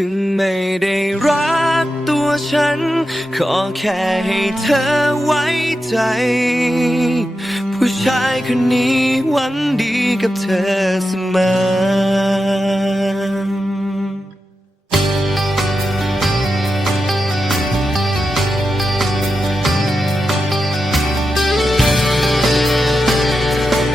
ถึงไม่ได้รักตัวฉัน ขอแค่ให้เธอไว้ใจ ผู้ชายคนนี้หวังดีกับเธอเสมอ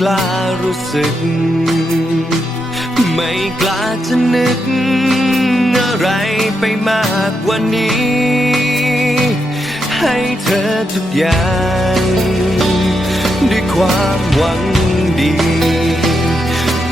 กล้ารู้สึก ไม่กล้าจะนึก อะไรไปมากกว่านี้ ให้เธอทุกอย่าง ด้วยความหวังดี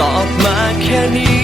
ตอบมาแค่นี้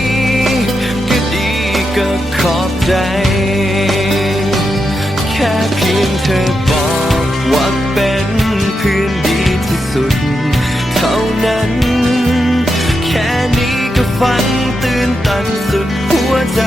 นี้ก็ฟังตื่นตันสุดหัวใจ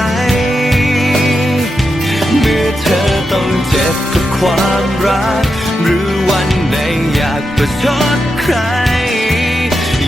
เมื่อเธอต้องเจ็บกับความรัก หรือวันไหนอยากประชดใคร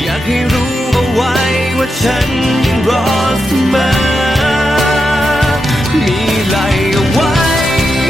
อยากให้รู้เอาไว้ว่าฉันยังรอเสมอ มีไหลเอาไว้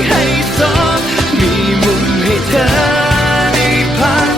ให้ซอกมีมุมให้เธอได้พัก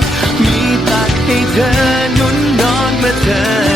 มีตักให้เธอหนุนนอนเมื่อเธอ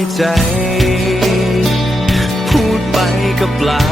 ในใจ พูดไปก็เปล่า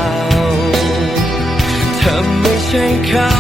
เธอไม่ใช่เขา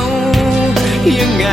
ยังไง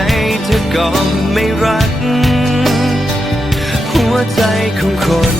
เธอก็ไม่รัก หัวใจของคน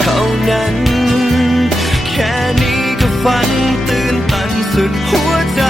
เท่านั้น แค่นี้ก็ฝันตื่นตันสุดหัวใจ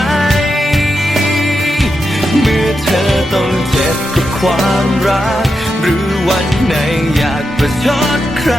เมื่อเธอต้องเจ็บกับความรัก หรือวันไหนอยากประชดใคร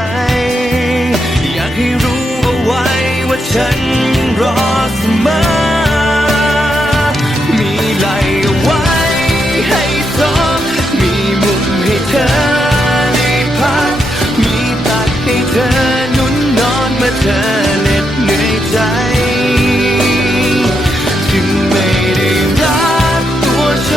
อยากให้รู้เอาไว้ว่าฉันยังรอเสมอ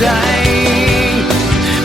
ใจ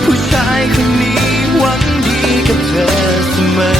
ผู้ชายคนนี้หวังดีกับเธอเสมอ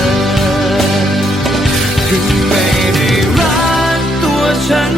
ถึงไม่ได้รักตัวฉัน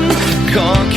ก็แค่